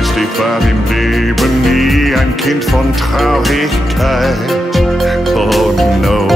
ich war im Leben nie ein Kind von Traurigkeit. Oh no.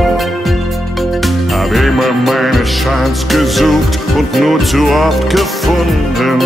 Hab immer meine Chance gesucht und nur zu oft gefunden.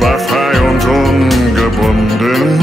War frei und ungebunden.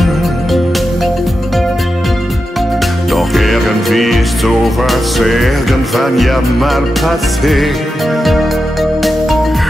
Doch irgendwie ist sowas irgendwann ja mal passiert.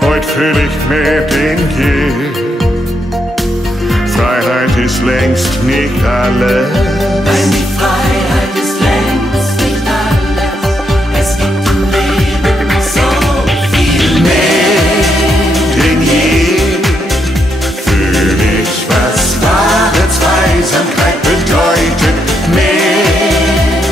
Heute fühl ich mehr denn je. Längst nicht alles. Nein, die Freiheit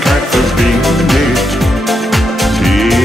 Zweisamkeit verbindet, dich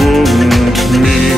und mich.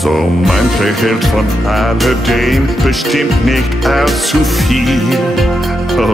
So manche hält von alledem bestimmt nicht allzu viel. Oh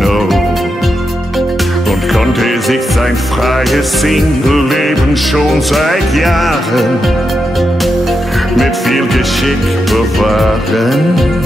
no. Und konnte sich sein freies Single-Leben schon seit Jahren mit viel Geschick bewahren.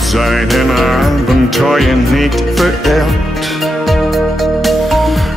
Seinen Abenteuern nicht verirrt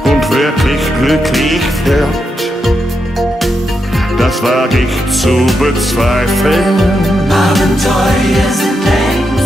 und wirklich glücklich wird, das wage ich zu bezweifeln. Abenteuer sind längst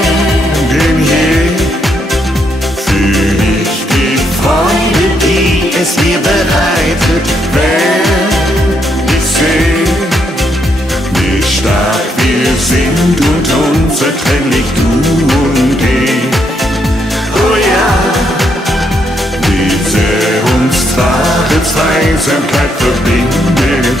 verbindet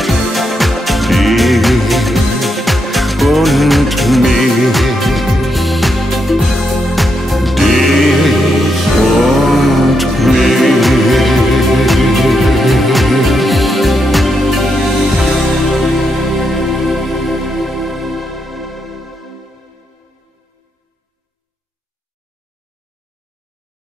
dich.